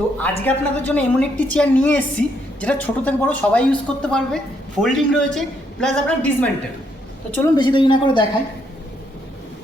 তো আজকে আপনাদের জন্য এমন একটি চেয়ার নিয়ে এসেছি, যেটা ছোট থেকে বড় সবাই ইউজ করতে পারবে। ফোল্ডিং রয়েছে প্লাস আপনার ডিসমেন্টেল তো চলুন বেশি দেরি না করে দেখাই।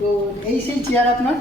তো এই সেই চেয়ার আপনার।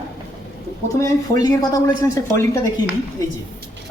তো প্রথমে আমি ফোল্ডিংয়ের কথা বলেছিলাম, সেই ফোল্ডিংটা দেখিয়ে নিই এই যে,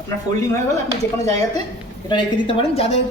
আপনার ফোল্ডিং হয়ে গেল, আপনি যে কোনো জায়গাতে এটা রেখে দিতে পারেন। যাদের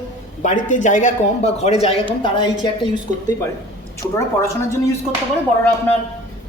বাড়িতে জায়গা কম বা ঘরে জায়গা কম, তারা এই চেয়ারটা ইউজ করতেই পারে। ছোটরা পড়াশোনার জন্য ইউজ করতে পারে, বড়রা আপনার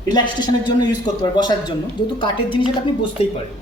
রিল্যাক্সেশনের জন্য ইউজ করতে পারে, বসার জন্য। যেহেতু কাঠের জিনিস এটা আপনি বুঝতেই পারেন।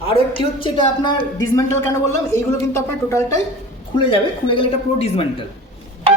আরও একটি হচ্ছে এটা আপনার ডিসমেন্টাল কেন বললাম? এইগুলো কিন্তু আপনার টোটালটাই খুলে যাবে। খুলে গেলে এটা পুরো ডিসমেন্টাল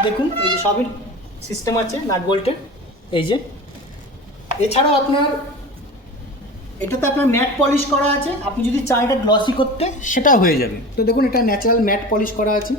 দেখুন, এই যে সবই সিস্টেম আছে, নাট বোল্টের। এই যে। এছাড়াও আপনার, এটাতে আপনার ম্যাট পলিশ করা আছে। আপনি যদি চান এটা গ্লসি করতে সেটা হয়ে যাবে। তো দেখুন, এটা ন্যাচারাল ম্যাট পলিশ করা আছে।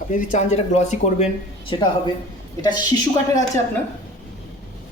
আপনি যদি চান যেটা গ্লসি করবেন, সেটা হবে। এটা শিশু কাঠের আছে আপনার।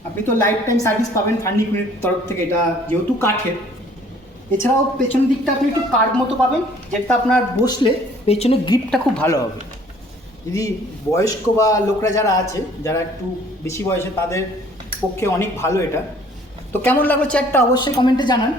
আপনি তো লাইফ টাইম সার্ভিস পাবেন ফার্নিকুলের তরফ থেকে। এটা যেহেতু কাঠের এছাড়াও পেছনের দিকটা আপনি একটু কার্ড মতো পাবেন যেটা আপনার বসলে পেছনের গ্রিপটা খুব ভালো হবে। যদি বয়স্ক বা লোকরা যারা আছে, যারা একটু বেশি বয়সে, তাদের পক্ষে অনেক ভালো এটা। তো কেমন লাগল চেয়ারটা অবশ্যই কমেন্টে জানান।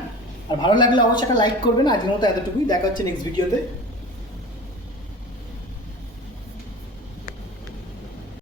আর ভালো লাগলে অবশ্যই একটা লাইক করবেন। আজকের মতো এতটুকুই। দেখা হচ্ছে নেক্সট ভিডিওতে